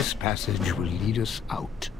This passage will lead us out.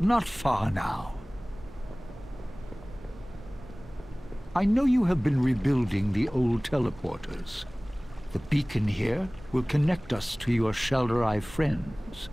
Not far now. I know you have been rebuilding the old teleporters. The beacon here will connect us to your Shal'dorei friends.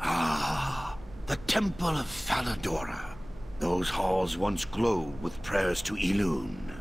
Ah, the Temple of Fal'adora. Those halls once glowed with prayers to Elune.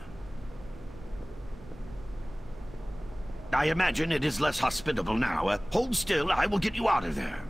I imagine it is less hospitable now. Uh, hold still, I will get you out of there.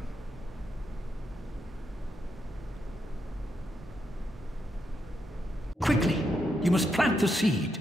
Quickly! You must plant the seed.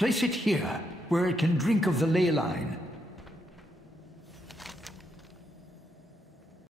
Place it here, where it can drink of the ley line.